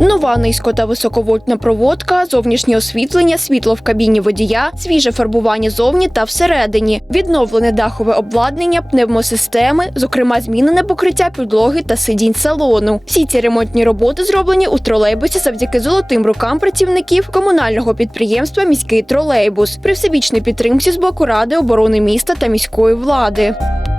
Нова низько та високовольтна проводка, зовнішнє освітлення, світло в кабіні водія, свіже фарбування зовні та всередині, відновлене дахове обладнання, пневмосистеми, зокрема змінене покриття підлоги та сидінь салону. Всі ці ремонтні роботи зроблені у тролейбусі завдяки золотим рукам працівників комунального підприємства Міський тролейбус при всебічній підтримці з боку ради оборони міста та міської влади.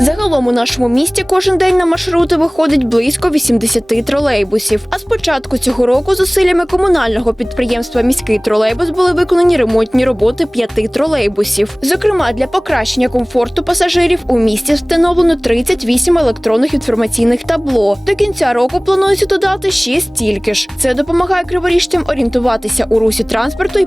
Загалом у нашому місті кожен день на маршрути виходить близько 80 тролейбусів. А з початку цього року зусиллями комунального підприємства Міський тролейбус були виконані ремонтні роботи п'яти тролейбусів. Зокрема, для покращення комфорту пасажирів у місті встановлено 38 електронних інформаційних табло. До кінця року планується додати ще стільки ж. Це допомагає криворіжцям орієнтуватися у русі транспорту і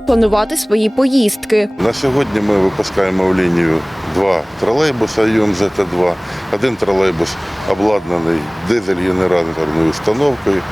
планувати свої поїздки. На сьогодні ми випускаємо в лінію два тролейбуса ЮМЗТ-2. Один тролейбус обладнаний дизель-генераторною установкою.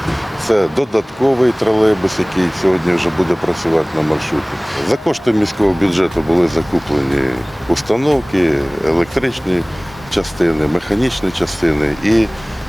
Це додатковий тролейбус, який сьогодні вже буде працювати на маршруті. За кошти міського бюджету були закуплені установки, електричні частини, механічні частини і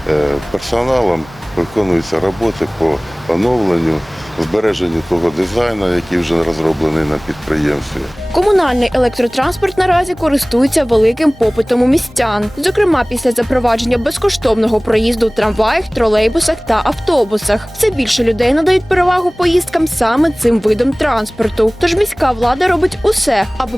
е, персоналом виконуються роботи по оновленню, збереженню того дизайну, який вже розроблений на підприємстві. Комунальний електротранспорт наразі користується великим попитом у містян. Зокрема, після запровадження безкоштовного проїзду у трамваях, тролейбусах та автобусах. Все більше людей надають перевагу поїздкам саме цим видом транспорту. Тож міська влада робить усе, аби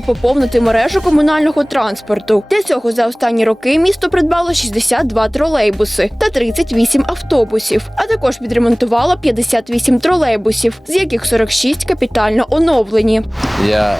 поповнити мережу комунального транспорту. Для цього за останні роки місто придбало 62 тролейбуси та 38 автобусів, а також відремонтувало 58 тролейбусів, з яких 46 капітально оновлені. Я е,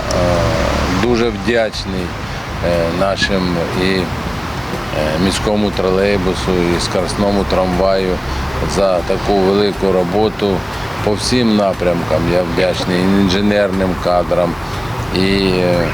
дуже вдячний е, нашим і е, міському тролейбусу, і скоростному трамваю за таку велику роботу по всім напрямкам. Я вдячний інженерним кадрам, і е,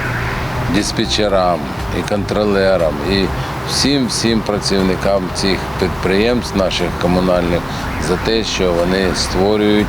диспетчерам, і контролерам, і всім всім працівникам цих підприємств наших комунальних за те, що вони створюють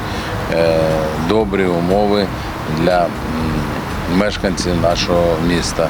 добрі умови для мешканців нашого міста.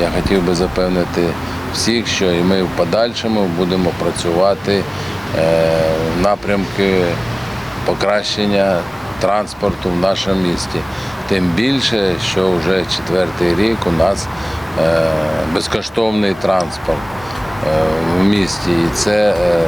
Я хотів би запевнити всіх, що і ми в подальшому будемо працювати е, в напрямки покращення транспорту в нашому місті. Тим більше, що вже четвертий рік у нас е, безкоштовний транспорт е, в місті. І це, е,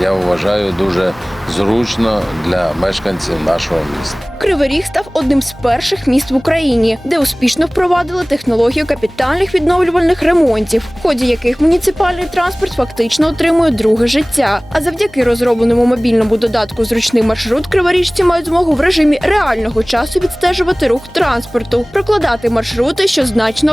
я вважаю, дуже зручно для мешканців нашого міста. Кривий Ріг став одним з перших міст в Україні, де успішно впровадили технологію капітальних відновлювальних ремонтів, в ході яких муніципальний транспорт фактично отримує друге життя. А завдяки розробленому мобільному додатку Зручний маршрут криворіжці мають змогу в режимі реального часу відстежувати рух транспорту, прокладати маршрути, що значно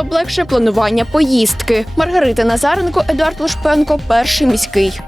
облегшує планування поїздки. Маргарита Назаренко, Едуард Лушпенко, перший міський.